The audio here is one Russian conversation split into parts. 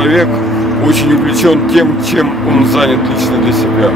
человек очень увлечен тем, чем он занят лично для себя.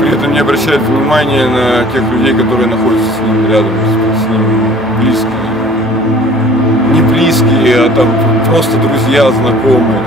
При этом не обращает внимания на тех людей, которые находятся с ним рядом, с ним близкие. Не близкие, а там просто друзья, знакомые.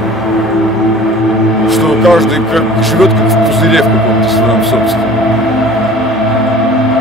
Что каждый как, живет как в пузыре в каком-то своем собственном,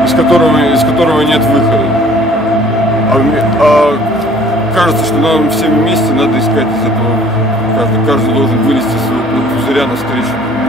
из которого, из которого нет выхода. А, а кажется, что нам всем вместе надо искать из этого Каждый, каждый должен вылезти из своего пузыря навстречу.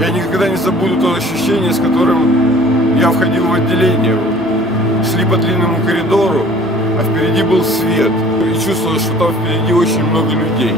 Я никогда не забуду то ощущение, с которым я входил в отделение. Шли по длинному коридору, а впереди был свет. И чувствовалось, что там впереди очень много людей.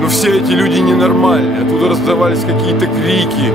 Но все эти люди ненормальные. Оттуда раздавались какие-то крики,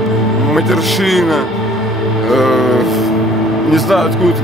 матершина. Э, не знаю, откуда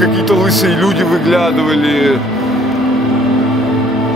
какие-то лысые люди выглядывали.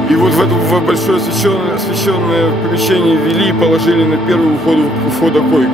И вот в это в большое освещенное, освещенное помещение ввели и положили на первый уход, входа койку.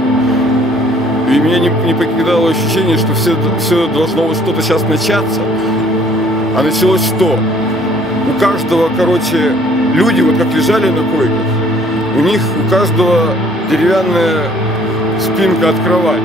И меня не, не покидало ощущение, что все, все должно вот что-то сейчас начаться. А началось что? У каждого, короче, люди, вот как лежали на койках, у них у каждого деревянная спинка от кровати.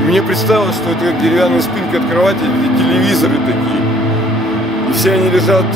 И мне представилось, что это деревянная спинка от кровати, телевизоры такие. И все они лежат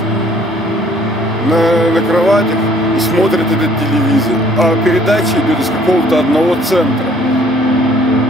на, на кроватях и смотрят этот телевизор. А передача идет из какого-то одного центра.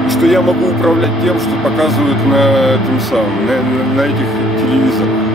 И что я могу управлять тем, что показывают на этом самом, на, на, на этих телевизорах.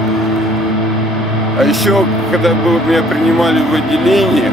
А еще, когда меня принимали в отделение,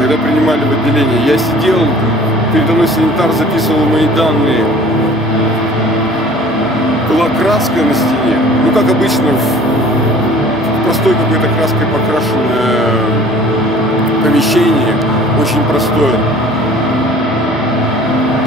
когда принимали в отделение, я сидел, передо мной санитар записывал мои данные. Была краска на стене, ну как обычно в простой какой-то краской покрашенное помещение, очень простое.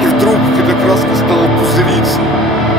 И вдруг эта краска стала пузыриться,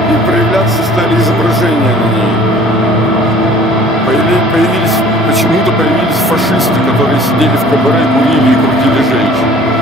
и проявляться стали изображения на ней. Появились, появились почему-то появились фашисты, которые сидели в кабаре, курили и крутили женщин.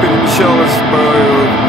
Перемещалось по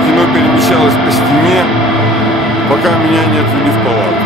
кино перемещалось по стене, пока меня не отвели в палату.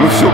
Ну все,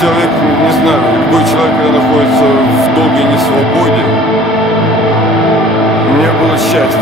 человек, не знаю, любой человек, когда находится в долге и несвободе, у меня было счастье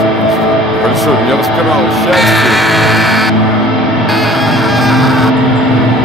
большое, я распирало счастье.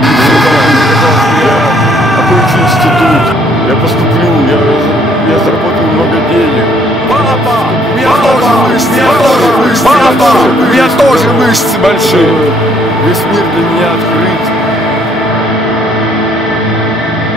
Мне казалось, что я окончу институт, я поступлю, я, я заработаю много денег. Папа, у меня тоже мышцы, у меня тоже мышцы, папа, у меня тоже мышцы большие. Весь мир для меня открыт.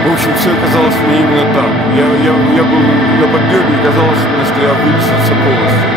В общем, все оказалось мне именно так. Я, я, я был на подъеме, и казалось мне, что я вылечился полностью.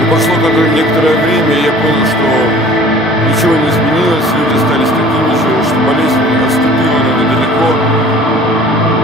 И прошло некоторое время, и я понял, что ничего не изменилось, люди остались такими же, что болезнь отступила, но недалеко.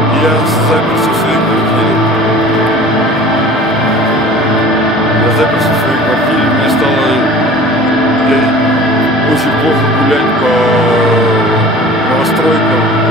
И я заперся в своей квартире. Я заперся в своей квартире, мне стало я очень плохо гулять по новостройкам.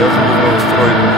Новостройках.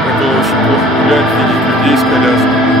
Мне было очень плохо гулять, видеть людей с колясками,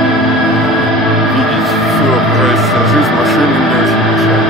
видеть всю окружающую жизнь, машины мне очень мешали.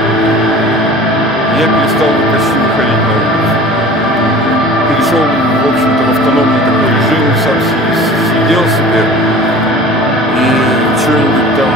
Я перестал почти выходить на улицу. Перешел, в общем-то, в автономный такой режим, сам сидел себе и что-нибудь там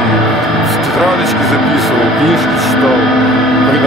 в тетрадочке записывал, книжки читал,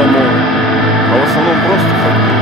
мог. А в основном просто ходил.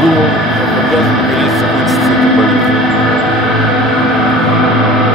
Думал, и думал, когда же наконец закончится эта болезнь.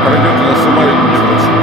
Пройдет она сама, и мне врачи.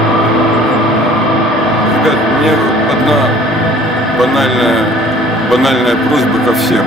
Ребят, мне одна банальная, банальная просьба ко всем.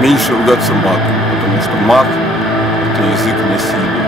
Меньше ругаться матом, потому что мат – это язык насилия.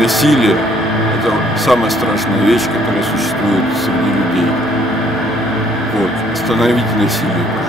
Насилие – это самая страшная вещь, которая существует среди людей. Вот, остановите насилие, пожалуйста.